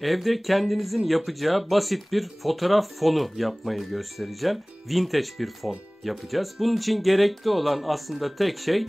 Evde kendinizin yapacağı basit bir fotoğraf fonu yapmayı göstereceğim. Vintage bir fon yapacağız. Bunun için gerekli olan aslında tek şey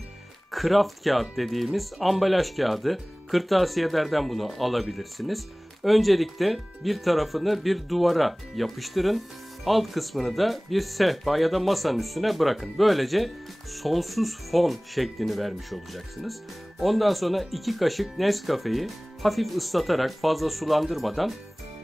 kraft kağıt dediğimiz ambalaj kağıdı. Kırtasiyelerden bunu alabilirsiniz. Öncelikle bir tarafını bir duvara yapıştırın. Alt kısmını da bir sehpa ya da masanın üstüne bırakın. Böylece sonsuz fon şeklini vermiş olacaksınız. Ondan sonra 2 kaşık Nescafe'yi hafif ıslatarak fazla sulandırmadan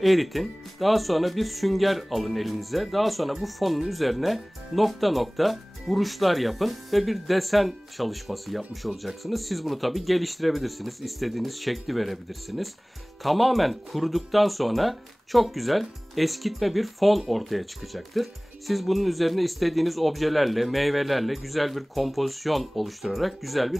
eritin. Daha sonra bir sünger alın elinize. Daha sonra bu fonun üzerine nokta nokta vuruşlar yapın ve bir desen çalışması yapmış olacaksınız. Siz bunu tabi geliştirebilirsiniz. İstediğiniz şekli verebilirsiniz. Tamamen kuruduktan sonra çok güzel eskitme bir fon ortaya çıkacaktır. Siz bunun üzerine istediğiniz objelerle, meyvelerle güzel bir kompozisyon oluşturarak güzel bir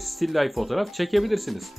still life fotoğraf çekebilirsiniz.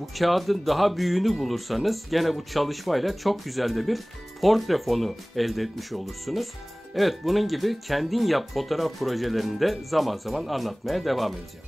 Bu kağıdın daha büyüğünü bulursanız gene bu çalışmayla çok güzel de bir portre fonu elde etmiş olursunuz. Evet bunun gibi kendin yap fotoğraf projelerinde zaman zaman anlatmaya devam edeceğim.